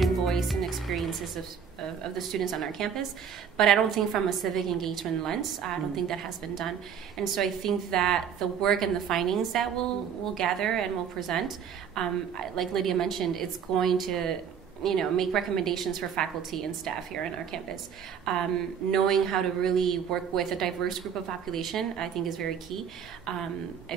voice and experiences of, of, of the students on our campus. But I don't think from a civic engagement lens, I don't Mm. think that has been done. And so I think that the work and the findings that we'll, we'll gather and we'll present, um, like Lydia mentioned, it's going to you know make recommendations for faculty and staff here on our campus. Um, knowing how to really work with a diverse group of population i think is very key. Um, i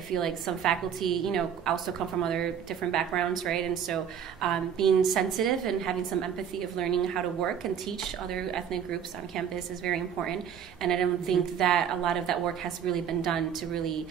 feel like some faculty you know also come from other different backgrounds right? And so um, being sensitive and having some empathy of learning how to work and teach other ethnic groups on campus is very important. And i don't think that a lot of that work has really been done to really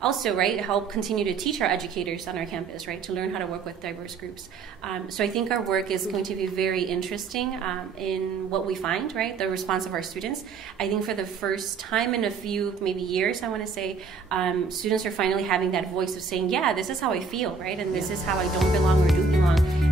also right help continue to teach our educators on our campus right to learn how to work with diverse groups. Um, so i think our work is going to be very interesting um, in what we find right the response of our students. I think for the first time in a few maybe years i want to say um, students are finally having that voice of saying yeah this is how i feel right and this is how i don't belong or do belong